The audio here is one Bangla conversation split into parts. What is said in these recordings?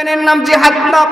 এর নাম জিহাদ নাম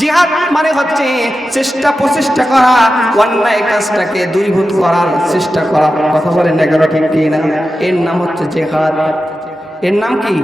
জিহাদ মানে হচ্ছে চেষ্টা প্রচেষ্টা করা, অন্যায় কাজটাকে দূরীভূত করার চেষ্টা করা। কথা বলেন না কেন ঠিক না এর নাম হচ্ছে জেহাদ। এর নাম কি?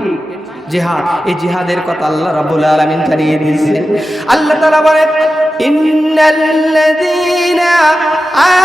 জিহাদ। এই জিহাদের কথা আল্লাহ রাব্বুল আলামিন জানিয়ে দিয়েছেন। আল্লাহ তাআলা বলেন, ইন্নাল্লাযীনা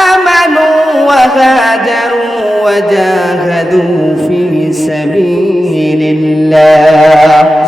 আমানু ওয়া হাজারু ওয়া জাহাদু ফি সাবিলিল্লাহ।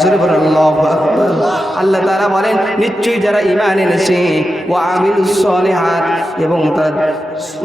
জোরে আল্লাহ তাআলা বলেন, নিশ্চয়ই যারা ঈমান এনেছে, ওয়া আমিলুস সলিহাত, এবং তারা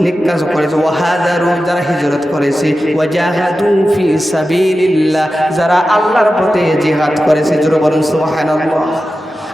নেক কাজ করেছে, ওয়া হাজারু যারা হিজরত করেছে, ওয়া জাহাদু ফি সাবিলিল্লাহ, যারা আল্লাহর পথে জিহাদ করেছে, জোরে বলেন সুবহানাল্লাহ।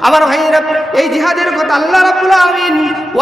আমার ভাইয়েরা, এই জিহাদের কথা আল্লাহ রাব্বুল আলামিন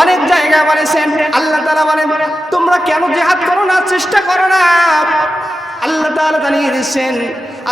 অনেক জায়গায় বলেছেন। আল্লাহ তাআলা বলেন, তোমরা কেন জিহাদ করো না, চেষ্টা করো না? আল্লাহ তাআলা জানিয়ে দিচ্ছেন,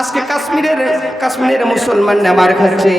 আজকে কাশ্মীরের কাশ্মীরের মুসলমান নামার খাচ্ছে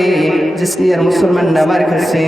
জিসনিয়ার মুসলমান নামার খাচ্ছে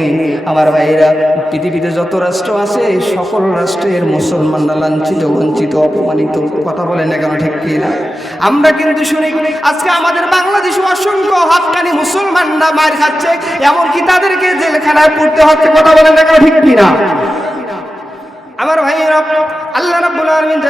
আমার ভাইয়েরা, পৃথিবীতে যত রাষ্ট্র আছে, সকল রাষ্ট্রের মুসলমানরা লাঞ্ছিত, বঞ্চিত, অপমানিত, কথা বলেন না কেন ঠিক কি না আমরা কিন্তু শুনি, আজকে আমাদের বাংলাদেশে অসংখ্য হাক্কানি মুসলমানরা মার খাচ্ছে এমনকি তাদেরকে জেলখানায় পড়তে হচ্ছে, কথা বলেন না কেন ঠিক কি না আমার ভাইয়েরা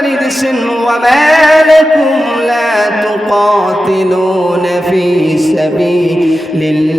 দিচ্ছেন ওয়া মালাকুম লা তুকাতিলুনা ফি সাবিলিল্লাহি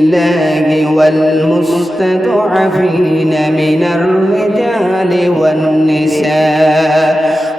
ওয়াল মুস্তাদআফিনা মিনার রিজালি ওয়ান নিসা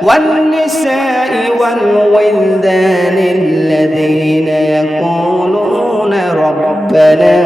والنساء والولدان الذين يقولون ربنا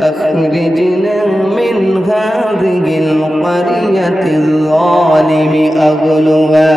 أخرجنا من هذه القرية الظالم أهلها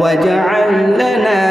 واجعل لنا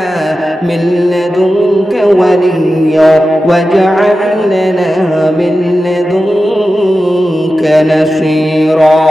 من لدنك وليا واجعل لنا من لدنك نصيرا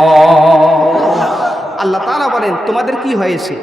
আল্লাহ তাআলা বলেন তোমাদের কি হয়েছে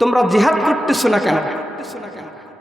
তোমরা জিহাদ করতেছো না কেন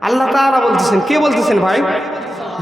আল্লাহ তাআলা বলতেছেন কে বলতেছেন ভাই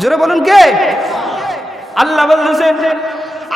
জোরে বলুন কে আল্লাহ বলতেছেন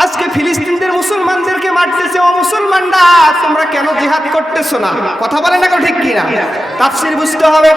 আজকে ফিলিস্তিনদের মুসলমানদেরকে মারতেছে, ও মুসলমানরা, তোমরা কেন জিহাদ করতেছো না? কথা বলে না ঠিক কি না তাফসির বুঝতে হবে।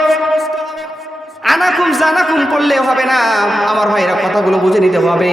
আনাকুম জানাকুম হবে না। আমার কথাগুলো বুঝে নিতে হবে।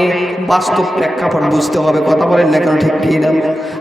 বাস্তব প্রেক্ষাপট বুঝতে হবে। কথা কেন ঠিক কি না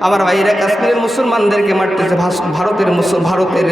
আমার ভাইরা কাশ্মীরের মুসলমানদেরকে মারতেছে ভারতের ভারতের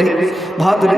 ভারতের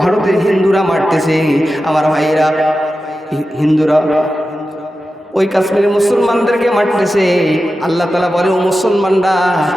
ভারতের হিন্দুরা মারতেছে। আমার ভাইরা হিন্দুরা ওই কাশ্মীরের মুসলমানদেরকে মারতেছে। আল্লাহ তালা বলে, ও মুসলমানরা,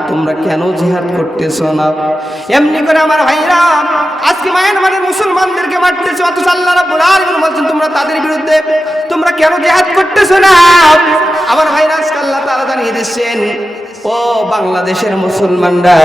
তোমরা কেন জিহাদ করতেছ না? এমনি করে আমার ভাইরা, আজকে মায়ানমারের মুসলমানদেরকে মারতেছে, অথচ আল্লাহ রাব্বুল আলামিন বলছেন, তোমরা তাদের বিরুদ্ধে, তোমরা কেন জিহাদ করতেছ না? আমার ভাইরা আজকে আল্লাহ তাআলা জানিয়ে দিচ্ছেন ও বাংলাদেশের মুসলমানরা,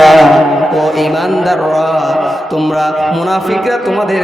ও ইমানদাররা তোমরা মুনাফিকরা তোমাদের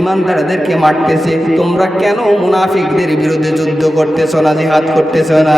ইমানদারদেরকে মারতেছে, তোমরা কেন মুনাফিকদের বিরুদ্ধে যুদ্ধ করতেছ না, জিহাদ করতেছ না?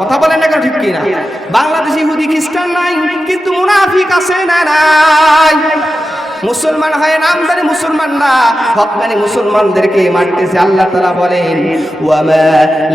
কথা বলেন না ঠিক কিনা? বাংলাদেশি হুদি খ্রিস্টান নাই, কিন্তু মুনাফিক আছে না নাই? মুসলমান হয় নামদারি মুসলমানরা হকানি মুসলমানদেরকে মারতেছে আল্লাহ তাআলা বলেন ওয়ামা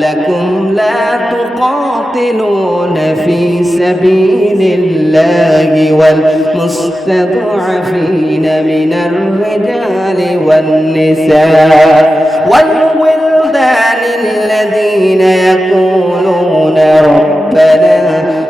লাকুম লা তুকাতিলুনা ফি সাবিলিল্লাহি ওয়াল মুস্তাদআফিনা মিনার রিজালি ওয়ান নিসা ওয়াল wildan الذين يقولون ربنا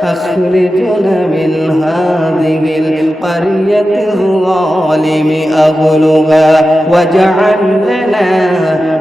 أخرجنا من هذه القرية الظالم أهلها واجعل لنا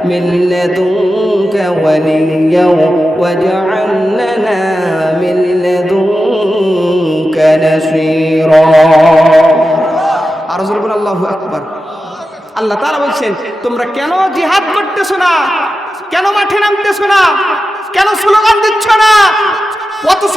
من لدنك وليا واجعل لنا من لدنك نصيرا আরজুল আল্লাহু আকবার আল্লাহ তাআলা বলছেন তোমরা কেন জিহাদ করতেছো না কেন মাঠে নামতেছো না কেন স্লোগান দিচ্ছ না অথচ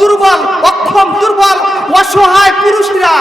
দুর্বল, অক্ষম, দুর্বল, অসহায় পুরুষরা,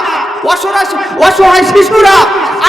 অসহায় অসহায় শিশুরা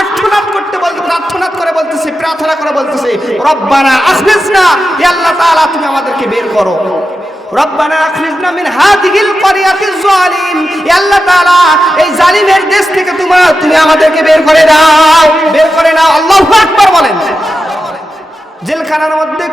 আর্থনাদ করতে বলতে প্রার্থনা করে বলতেছে, প্রার্থনা করে বলতেছে, রব্বানা আখরিজনা, হে আল্লাহ তাআলা, তুমি আমাদেরকে বের করো। রব্বানা আখরিজনা মিন হাদিহিল ক্বরিয়াতিজ জালিম হে আল্লাহ তাআলা, এই দেশ থেকে তোমার, তুমি আমাদেরকে বের করে দাও, বের করে নাও আল্লাহু আকবার বলেন। জেলখানার মধ্যে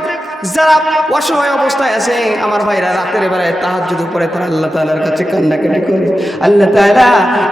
যারা অসহায় অবস্থায় আছে, আমার ভাইরা রাতের বেলায় তাহাজ্জুদ উপরে তারা আল্লাহ তাআলার কাছে কান্নাকাটি করে। আল্লাহ তাআলা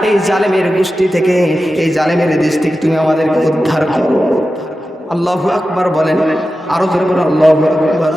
এই জালেমের গোষ্ঠী থেকে, এই জালেমের দেশ থেকে তুমি আমাদেরকে উদ্ধার করো। আল্লাহু আকবার বলেন। আরও জোরে বলেন, আল্লাহু আকবার।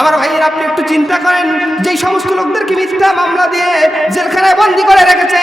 আমার ভাইয়ের, আপনি একটু চিন্তা করেন, যেই সমস্ত লোকদেরকে মিথ্যা মামলা দিয়ে জেলখানায় বন্দি করে রেখেছে,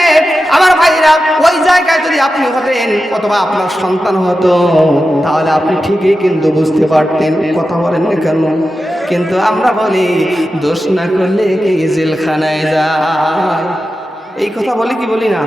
আমার ভাইয়েরা, ওই যদি আপনি হতেন, অথবা আপনার সন্তান হতো, তাহলে আপনি ঠিকই কিন্তু বুঝতে পারতেন, কথা বলেন না কেন? কিন্তু আমরা বলি, দোষ না করলে জেলখানায় যায়? এই কথা বলি কি বলি না?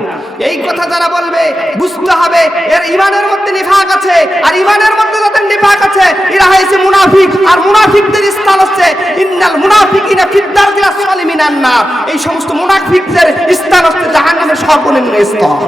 এই কথা যারা বলবে, বুঝতে হবে, এর ইমানের মধ্যে নিফাক আছে, আর ইমানের মধ্যে যাদের নিফাক আছে, এরা হয়েছে মুনাফিক, আর মুনাফিকদের স্থান হচ্ছে, ইন্নাল মুনাফিকিনা ফিদ্দার দিলা সালিমিনান নার। এই সমস্ত মুনাফিকদের স্থান হচ্ছে জাহান্নামের সর্বনিম্ন স্তর।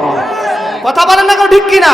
কথা বলেন না কেউ, ঠিক কিনা?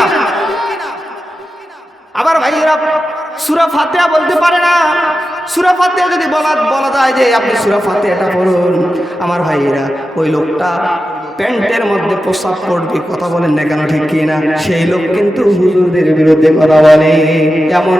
আবার ভাইয়েরা সুরা ফাতেহা বলতে পারে না। সুরা ফাতেহা যদি বলা বলা যায় যে আপনি সুরা ফাতেহাটা পড়ুন, আমার ভাইয়েরা, ওই লোকটা প্যান্টের মধ্যে প্রস্রাব করবে কথা বলেন না কেন, ঠিক কিনা? সেই লোক কিন্তু হুজুরদের বিরুদ্ধে কথা বলে। এমন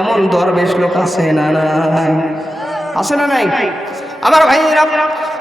এমন দরবেশ লোক আছে না নাই? আছে না নাই? আমার ভাইয়েরা,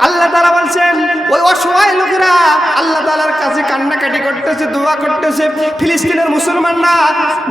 আল্লাহ তালা বলছেন, ওই অসহায় লোকেরা আল্লাহ তালার কাছে কান্নাকাটি করতেছে, দোয়া করতেছে। ফিলিস্তিনের মুসলমানরা,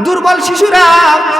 দুর্বল শিশুরা,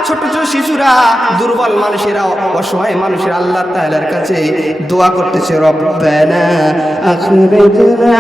ছোট ছোট শিশুরা, দুর্বল মানুষেরা, অসহায় মানুষের আল্লাহ তালার কাছে দোয়া করতেছে, রব্বানা আখরিজনা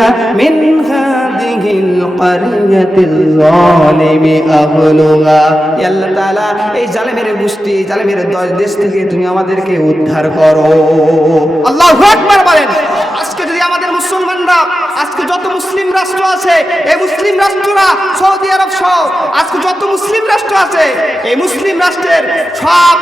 সৌদি আরব সহ, আজকে যত মুসলিম রাষ্ট্র আছে, এই মুসলিম রাষ্ট্রের সব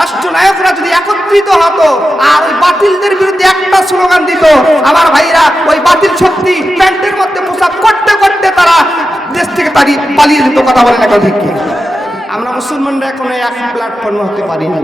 রাষ্ট্রনায়করা যদি একত্রিত হতো, আর ওই বাতিলদের বিরুদ্ধে একটা স্লোগান দিত, আমার ভাইরা, ওই বাতিল শক্তি প্যান্টের মধ্যে পোশাক করতে করতে তারা তাড়ি পালিয়ে যেত কথা বলে না কথা ঠিক? আমরা মুসলমানরা এখনও এক প্ল্যাটফর্মে হতে পারি না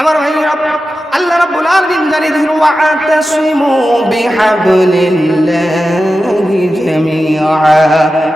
আমার ভাই আল্লাহ রাব্বুল আলামিন জানিয়ে দিয়েছেন ওয়াতাসিমু বিহাবলিল্লাহি জামিআ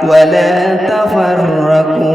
ওয়া লা তাফাররাকু।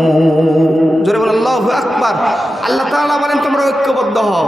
জোরে বলেন, আল্লাহু আকবার। আল্লাহ তাআলা বলেন, তোমরা ঐক্যবদ্ধ হও।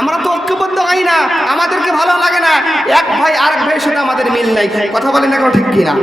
আমরা তো ঐক্যবদ্ধ হই না, আমাদেরকে ভালো লাগে না। এক ভাই আরেক ভাইয়ের সাথে আমাদের মিল নাই। কথা বলেন না ঠিক কিনা।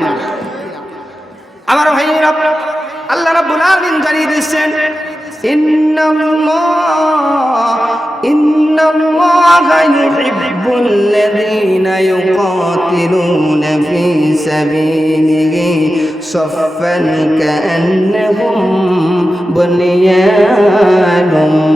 আমার ভাইয়েরা আল্লাহ রাব্বুল আলামিন জানিয়ে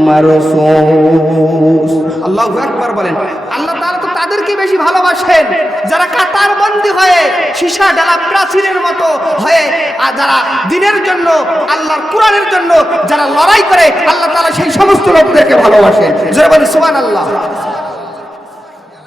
মারসুস আল্লাহু আকবার বলেন। আল্লাহ তাআলা তো তাদেরকে বেশি ভালোবাসেন, যারা কাতার বন্দী হয়ে সীসা ডালা প্রাচীরের মতো হয়ে, আর যারা দিনের জন্য, আল্লাহর কোরআনের জন্য যারা লড়াই করে, আল্লাহ তাআলা সেই সমস্ত লোকদেরকে ভালোবাসেন। যারা বলে সুবহানাল্লাহ।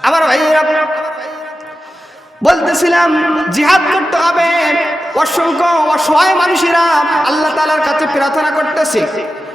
আমার ভাইয়েরা, বলতেছিলাম, জিহাদ করতে হবে। অসংখ্য অসহায় মানুষেরা আল্লাহ তাআলার কাছে প্রার্থনা করতেছে।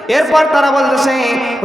এরপর তারা বলতেছে,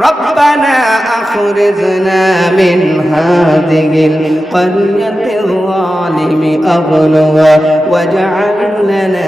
রব্বানা আখরিজনা মিন হাদিহিল ক্বরিয়াতিল যালিমি আহলুহা ওয়াজআল লানা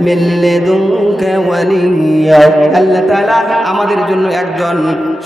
মিন লাদুনকা ওয়ালিয়্যা আল্লাহ তাআলা আমাদের জন্য একজন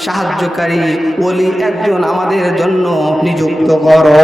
সাহায্যকারী, ওলি একজন আমাদের জন্য নিযুক্ত করো।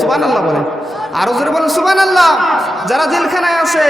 সুবহানাল্লাহ বলেন। আরও জোরে বলেন, সুবহানাল্লাহ। যারা জেলখানায় আছে,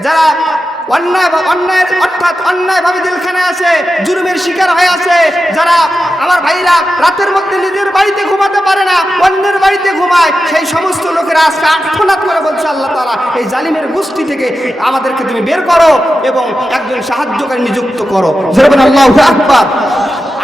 যারা অন্যায় অন্যায় অর্থাৎ আছে, জুলুমের শিকার হয়ে আছে, যারা আমার ভাইরা রাতের মধ্যে নিজের বাড়িতে ঘুমাতে পারে না, অন্যের বাড়িতে ঘুমায়, সেই সমস্ত লোকেরা করে বলছে আল্লাহ তারা এই জালিমের গোষ্ঠী থেকে আমাদেরকে তুমি বের করো এবং একজন সাহায্যকারী নিযুক্ত করো। যেরকম আল্লাহ আকবার।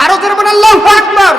আরও যেরকম আল্লাহ আকবার।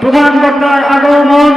প্রধান বক্তার আগমন।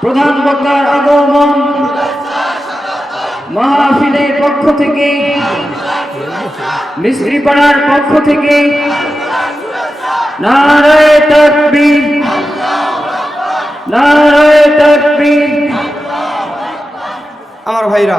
প্রধান বক্তার আগমন। মাহফিলের পক্ষ থেকে, মিস্ত্রিপাড়ার পক্ষ থেকে, নারায়ে তাকবীর নারায়ে তাকবীর। আমার ভাইরা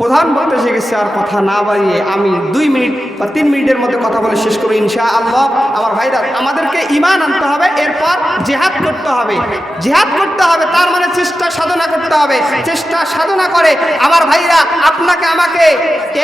প্রধান বলতে এসে গেছে আর কথা না বাড়িয়ে আমি দুই মিনিট বা তিন মিনিটের মধ্যে কথা বলে শেষ করি ইনশা আল্লাহ আমার ভাইরা আমাদেরকে ইমান আনতে হবে, এরপর জেহাদ করতে হবে। জেহাদ করতে হবে, তার মানে চেষ্টা সাধনা করতে হবে। চেষ্টা সাধনা করে, আমার ভাইরা, আপনাকে আমাকে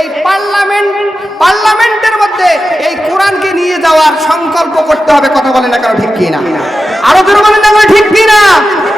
এই পার্লামেন্ট, পার্লামেন্টের মধ্যে এই কোরআনকে নিয়ে যাওয়ার সংকল্প করতে হবে। কথা বলে না কেন ঠিক কি না আরও জোরে বলেন না ঠিক কি না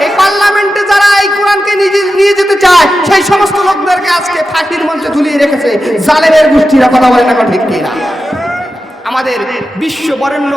এই পার্লামেন্টে যারা এই কোরআনকে নিজে নিয়ে যেতে চায়, সেই সমস্ত লোকদেরকে আজকে ফাঁসির মঞ্চে ঝুলিয়ে রেখেছে। জালেমের গোষ্ঠীরা কথা বলে না কেন ঠিক কিনা? আমাদের বিশ্ব বরেণ্য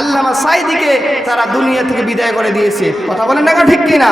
আল্লামা সাইদিকে তারা দুনিয়া থেকে বিদায় করে দিয়েছে। কথা বলেন না কেন ঠিক কি না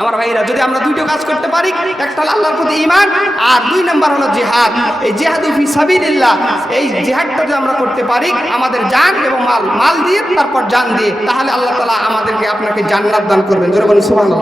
আমার ভাইরা, যদি আমরা দুইটো কাজ করতে পারি, একটা আল্লাহর প্রতি ইমান আর দুই নাম্বার হলো জিহাদ। এই জিহাদু ফি সাবিলিল্লাহ, এই জিহাদটা যদি আমরা করতে পারি, আমাদের জান এবং মাল মাল দিয়ে, তারপর জান দিয়ে, তাহলে আল্লাহ তাআলা আমাদেরকে আপনাকে জান্নাত দান করবেন। জোরে বলুন, সুবহানাল্লাহ।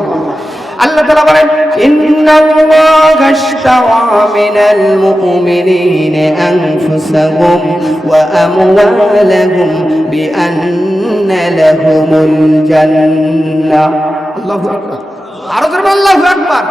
আল্লাহ তাআলা বলেন, ইন্নাল্লাহা আশতারা মিনাল মুমিনিনা আনফুসাহুম ওয়া আমওয়ালাহুম বিআন্না লাহুমুল জান্নাহ। আল্লাহু আকবার। আরও জোরে আল্লাহ একবার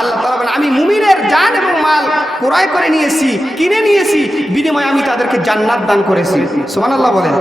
আল্লাহ তালা আমি মুমিনের জান এবং মাল ক্রয় করে নিয়েছি, কিনে নিয়েছি, বিনিময়ে আমি তাদেরকে জান্নাত দান করেছি। সুবান আল্লাহ বলেন।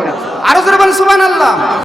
আরও ধরবেন সুবান সুবহানাল্লাহ।